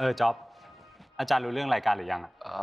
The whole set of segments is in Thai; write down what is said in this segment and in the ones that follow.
เออจ๊อบ อาจารย์รู้เรื่องรายการหรือยังอะเอ่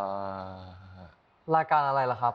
อรายการอะไรล่ะครับ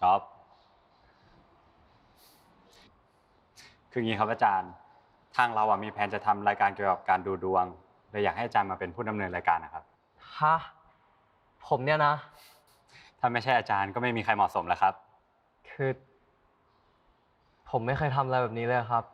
จ๊อบ คืองี้ครับอาจารย์ ทางเราอะมีแผนจะทำรายการเกี่ยวกับการดูดวงเลยอยากให้อาจารย์มาเป็นผู้ดำเนินรายการนะครับ ฮะ ผมเนี่ยนะ ถ้าไม่ใช่อาจารย์ก็ไม่มีใครเหมาะสมแล้วครับ คือ ผมไม่เคยทำอะไรแบบนี้เลยครับ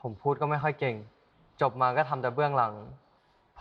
ผมพูดก็ไม่ค่อยเก่ง จบมาก็ทำแต่เบื้องหลัง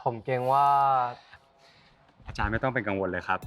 ผมเกรงว่า อาจารย์ไม่ต้องเป็นกังวลเลยครับ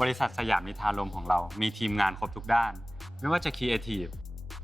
บริษัทสยามนิทานลมของเรา มีทีมงานครบทุกด้าน ไม่ว่าจะครีเอทีฟ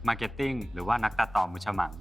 มาร์เก็ตติ้งหรือว่านักตัดต่อมือฉมัง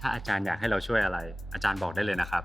ถ้าอาจารย์อยากให้เราช่วยอะไร อาจารย์บอกได้เลยนะครับ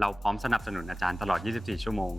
เราพร้อมสนับสนุนอาจารย์ตลอด 24 ชั่วโมง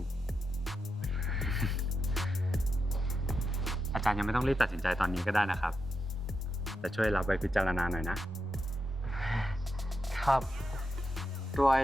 อาจารย์ยังไม่ต้องรีบตัดสินใจตอนนี้ก็ได้นะครับ แต่ช่วยรับไปพิจารณาหน่อยนะ ครับรอย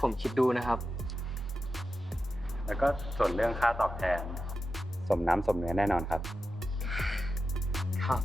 ผมคิดดูนะครับ แล้วก็ส่วนเรื่องค่าตอบแทน สมน้ำสมเนื้อแน่นอนครับ ครับ